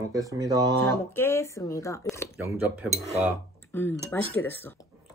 먹겠습니다. 잘 먹겠습니다. 영접해볼까? 음 맛있게 됐어.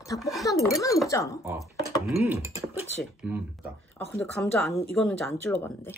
닭볶음탕도 오랜만에 먹지 않아? 아, 음, 그치? 음, 딱. 아 근데 감자 안 익었는지 안 찔러봤는데.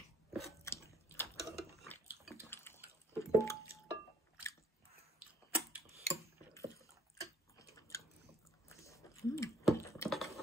음,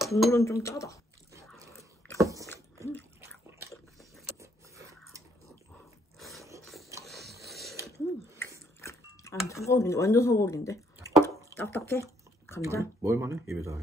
국물은 좀 짜다. 음. 음. 아 소고기 완전 소고기인데 딱딱해 감자. 먹을만해? 입에다.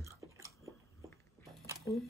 이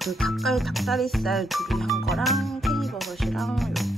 그 닭갈 닭다리살 두개한 거랑 팽이버섯이랑 이렇게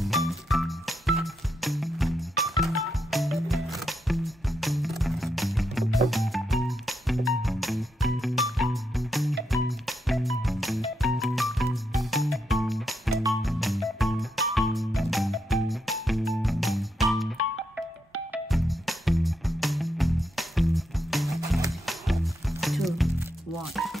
two, one,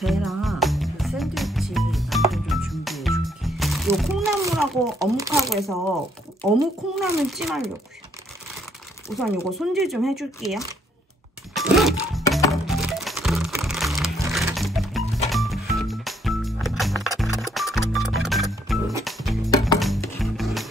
배랑 그 샌드위치 남편 좀 준비해 줄게. 요 콩나물하고 어묵하고 해서 어묵 콩나물 찜하려고요. 우선 요거 손질 좀 해줄게요.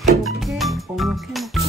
이렇게 어묵 해놓고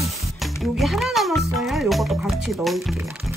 여기 하나 남았어요. 요것도 같이 넣을게요.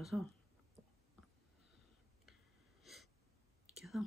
해서 음.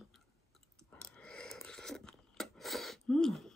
음.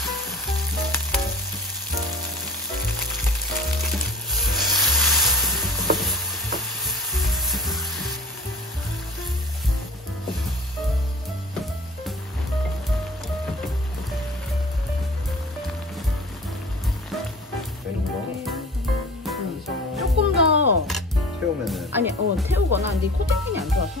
태우거나 근데 코팅핀이 안 좋아서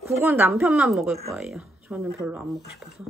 국은 남편만 먹을 거예요. 저는 별로 안 먹고 싶어서.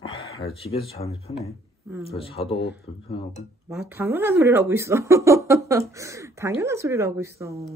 아, 집에서 자는 게 편해. 음. 저 자도 불편하고. 마, 당연한 소리라고 있어. 당연한 소리라고 있어.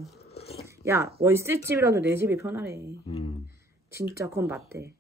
야, 월세집이라도 내 집이 편하래. 음. 진짜 그건 맞대.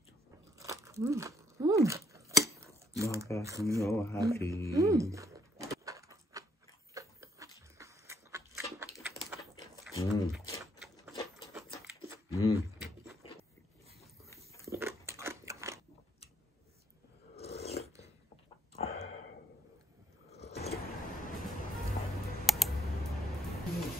음, 음. 뭐가 중요하지. 음. 음. 음.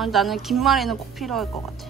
아니, 나는 김말이는 꼭 필요할 것 같아.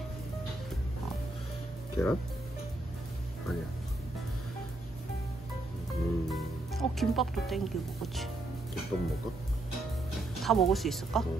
계란? 아니야. 음. 어 김밥도 땡기고 그치? 김밥 먹어? 다 먹을 수 있을까? 어,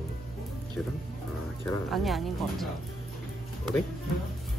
계란? 아 계란 아니 아닌 것 같아. 어디?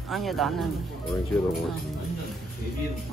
아니야 나는 오렌지 먹어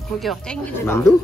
그게 막 땡기지 마. 만두?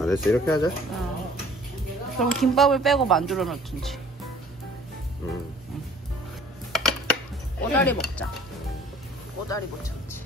아 됐어 이렇게 하자 어. 그럼 김밥을 빼고 만들어 놓든지. 음. 꼬다리 먹자. 꼬다리 못 참지.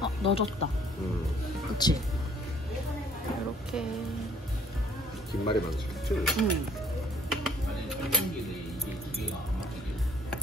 어 넣어줬다. 음. 그치? 이렇게. 김말이 많지? 음.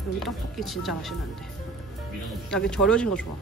여기 떡볶이 진짜 맛있는데. 여기 절여진 거 좋아.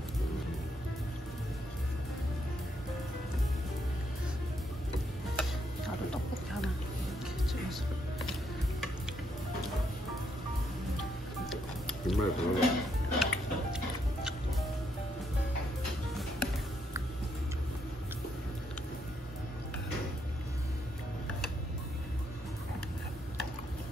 김말 별로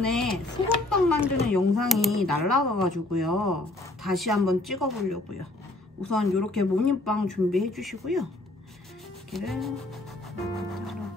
네, 소금빵 만드는 영상이 날라가가지고요. 다시 한번 찍어보려고요. 우선 이렇게 모닝빵 준비해 주시고요. 이렇게를 여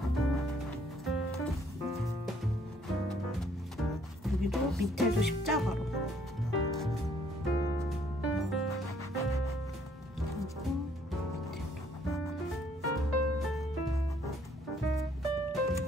밑에도 십자가로. 밑에도.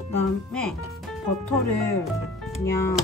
그다음에 버터를 그냥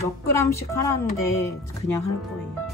몇 그램씩 하라는데 그냥 할 거예요.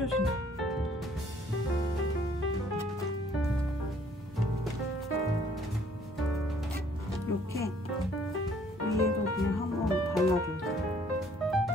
다 찢어진다. 이렇게 위에도 그냥 한번 발라줘요.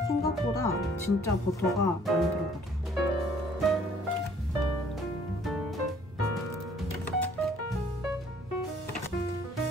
생각보다 진짜 버터가 많이 들어가죠.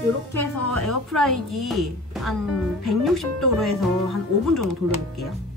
이렇게 해서 에어프라이기 한 160도로 해서 한 5분 정도 돌려볼게요.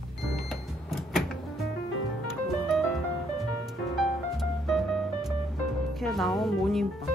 나온 모닝빵.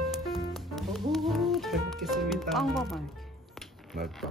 오, 잘 먹겠습니다. 빵 봐봐 이렇게. 맛있다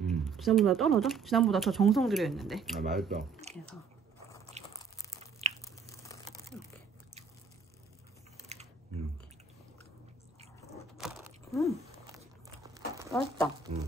음, 지난보다 떨어져? 지난보다 더 정성 들여 있는데. 아 맛있다 그래서 이렇게. 음. 음, 맛있다. 음.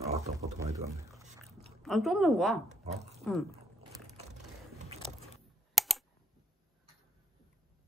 아 떡버터 많이 들어갔네 안 좁는 거야. 어? 응.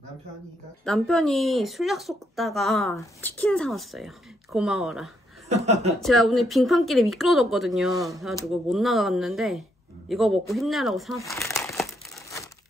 남편이가 남편이 술 약속다가 치킨 사왔어요. 고마워라. 제가 오늘 빙판길에 미끄러졌거든요. 그래가지고 못 나갔는데 이거 먹고 힘내라고 사왔어.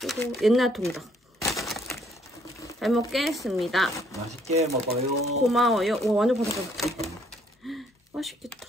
그리고 옛날 통닭. 잘 먹겠습니다. 맛있게 먹어요. 고마워요. 와 완전 바삭바삭해. 맛있겠다.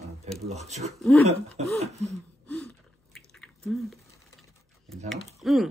아, 배불러가지고. 괜찮아? 응.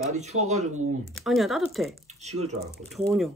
날이 추워가지고 아니야 따뜻해. 식을 줄 알았거든. 전혀.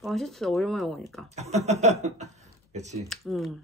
맛있어 오랜만에 먹으니까. 그치. 응.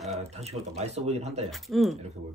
아, 다시 볼까 맛있어 보이긴 한다, 야. 응. 이렇게 보면.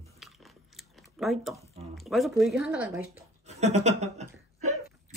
맛있다. 어. 맛있어 보이긴 한다가 맛있다.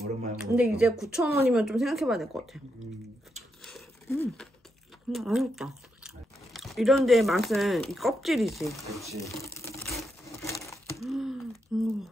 오랜만에 먹어. 근데 이제 9,000원이면 좀 생각해봐야 될 것 같아. 음, 음, 맛있다. 이런 데의 맛은 이 껍질이지. 그렇지. 음.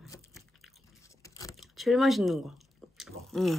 제일 맛있는 거. 음.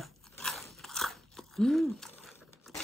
음.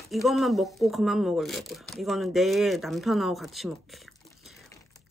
이것만 먹고 그만 먹으려고요. 이거는 내일 남편하고 같이 먹게.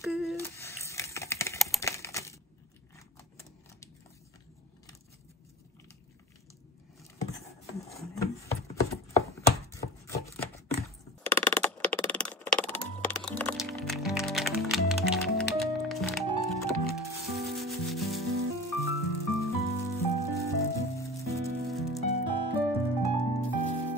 끝.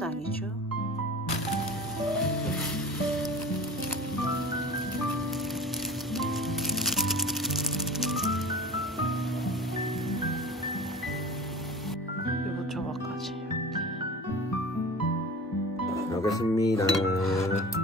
사당이죠. 그리고 저거까지요 먹겠습니다.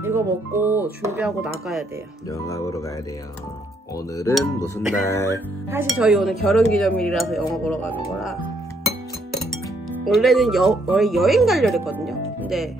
이거 먹고 준비하고 나가야 돼요. 영화 보러 가야 돼요. 오늘은 무슨 날? 사실 저희 오늘 결혼기념일이라서 영화 보러 가는 거라 원래는 여, 여- 여행 가려고 했거든요 근데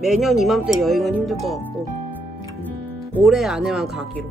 매년 이맘때 여행은 힘들 것 같고 음, 올해 안에만 가기로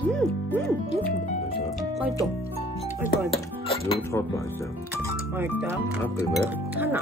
그래서 맛있어 맛있어 맛있어 이거부터 또 맛있어요. 맛있다 하나 끓여요? 하나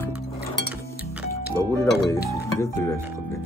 너구리라고 얘기했으면 그게 끓여야 했을 건데.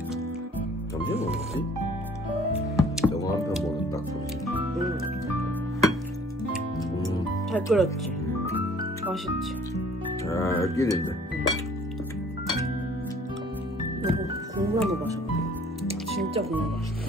점심 먹었지? 잘 끓였지. 맛있지. 잘 끼는데. 여보 국물 한번 마셔봐 진짜 국물 맛있다.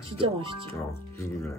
진짜 맛있지. 어, 죽이네.